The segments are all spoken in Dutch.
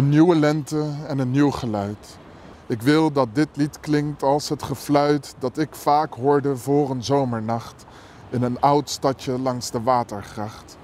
Een nieuwe lente en een nieuw geluid. Ik wil dat dit lied klinkt als het gefluit dat ik vaak hoorde voor een zomernacht in een oud stadje langs de watergracht.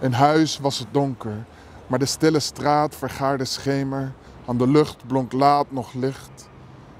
In huis was het donker, maar de stille straat vergaarde schemer. Aan de lucht blonk laat nog licht.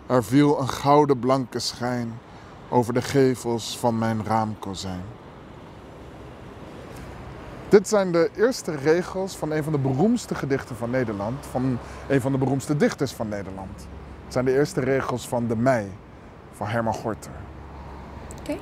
Er viel een gouden blanke schijn over de gevels van mijn raamkozijn. Dit zijn de eerste regels van een van de beroemdste gedichten van Nederland, van een van de beroemdste dichters van Nederland. Het zijn de eerste regels van De Mei van Herman Gorter. Oké.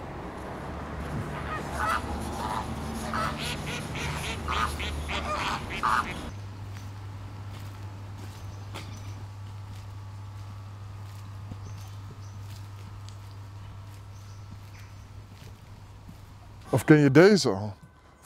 Of ken je deze al?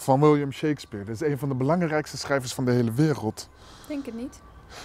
Van William Shakespeare. Dat is een van de belangrijkste schrijvers van de hele wereld. Denk het niet.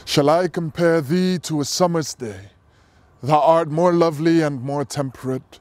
Shall I compare thee to a summer's day? Thou art more lovely and more temperate.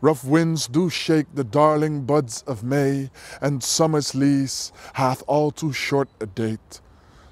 Rough winds do shake the darling buds of May, and summer's lease hath all too short a date.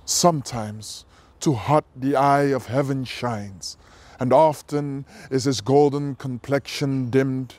Sometimes too hot the eye of heaven shines, and often is his golden complexion dimmed,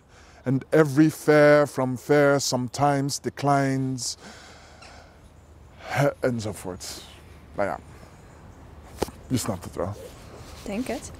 and every fair from fair sometimes declines, He- enzovoort. Nou ja, je snapt het wel. Denk het.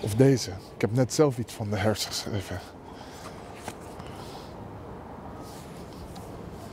Of deze. Ik heb net zelf iets van de herfst geschreven.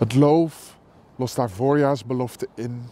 Het loof lost haar voorjaarsbelofte in.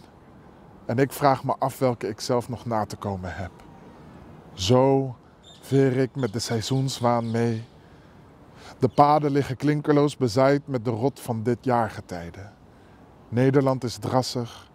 En ik vraag me af welke ik zelf nog na te komen heb. Zo veer ik met de seizoenswaan mee. De paden liggen klinkerloos bezaaid met de rot van dit jaargetijde. Nederland is drassig.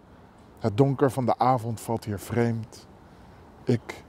Het donker van de avond valt hier vreemd. Ik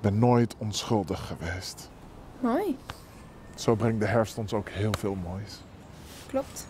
ben nooit onschuldig geweest. Mooi. Zo brengt de herfst ons ook heel veel moois. Klopt.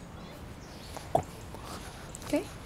Oké.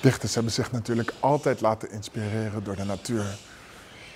Dichters hebben zich natuurlijk altijd laten inspireren door de natuur.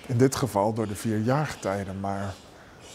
In dit geval door de vier jaargetijden. Maar,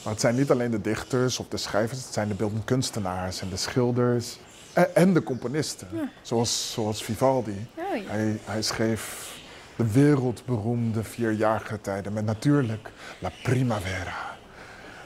maar het zijn niet alleen de dichters of de schrijvers, het zijn de beeldend kunstenaars en de schilders. En, en de componisten, zoals, zoals Vivaldi. Oh ja. Hij, hij schreef de wereldberoemde vier jaargetijden met natuurlijk La Primavera,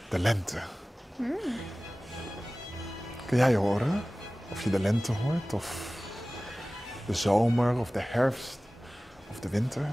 de lente. Kun jij horen? Of je de lente hoort, of de zomer, of de herfst, of de winter?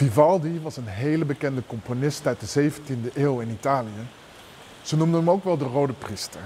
Vivaldi was een hele bekende componist uit de 17e eeuw in Italië. Ze noemden hem ook wel de Rode Priester.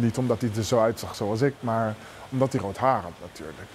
Niet omdat hij er zo uitzag zoals ik, maar omdat hij rood haar had natuurlijk.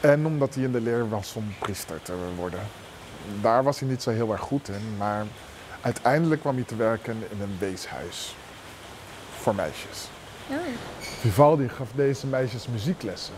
En omdat hij in de leer was om priester te worden. Daar was hij niet zo heel erg goed in, maar uiteindelijk kwam hij te werken in een weeshuis voor meisjes. Ja. Vivaldi gaf deze meisjes muzieklessen.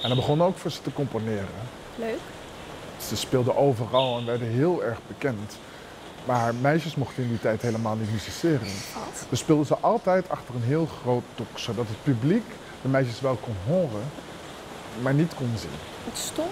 En hij begon ook voor ze te componeren. Leuk. Ze speelden overal en werden heel erg bekend. Maar meisjes mochten in die tijd helemaal niet musiceren. Wat? Dus speelden ze altijd achter een heel groot doek, zodat het publiek de meisjes wel kon horen, maar niet kon zien. Wat stom.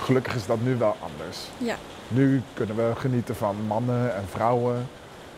Gelukkig is dat nu wel anders. Ja. Nu kunnen we genieten van mannen en vrouwen,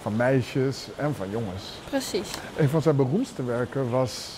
van meisjes en van jongens. Precies. Een van zijn beroemdste werken was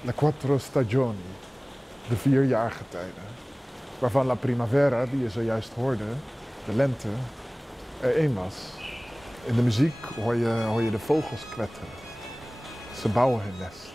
La Quattro Stagioni, de vier jaargetijden. Waarvan La Primavera, die je zojuist hoorde, de lente, er één was. In de muziek hoor je, hoor je de vogels kwetteren. Ze bouwen hun nest.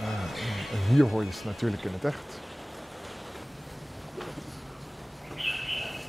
Eh, en hier hoor je ze natuurlijk in het echt.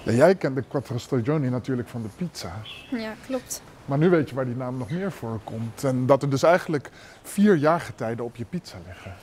Ja, jij kent de Quattro Stagioni natuurlijk van de pizza. Ja, klopt. Maar nu weet je waar die naam nog meer voor komt. En dat er dus eigenlijk vier jaargetijden op je pizza liggen.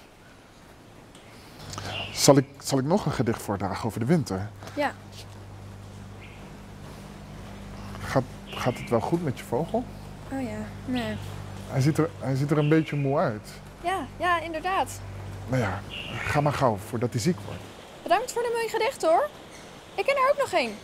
Zal ik, zal ik nog een gedicht voordragen over de winter? Ja. Gaat, gaat het wel goed met je vogel? Oh ja. Nee. Hij ziet, er, hij ziet er een beetje moe uit. Ja, ja, inderdaad. Nou ja, ga maar gauw voordat hij ziek wordt. Bedankt voor de mooie gedicht hoor. Ik ken er ook nog één.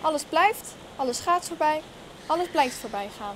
Alles blijft, alles gaat voorbij, alles blijft voorbij gaan.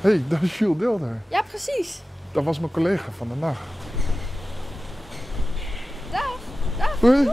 Hé, hey, dat is Jules Dilder. Ja, precies. Dat was mijn collega van de nacht. En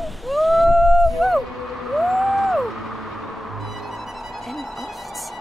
acht.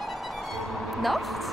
Nacht.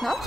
Nacht.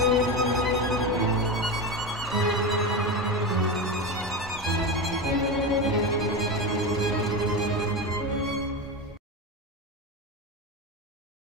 Nacht.